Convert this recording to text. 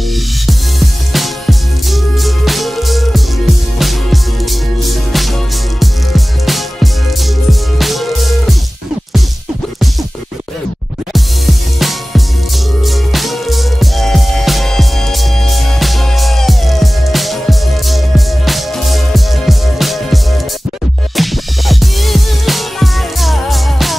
Bye.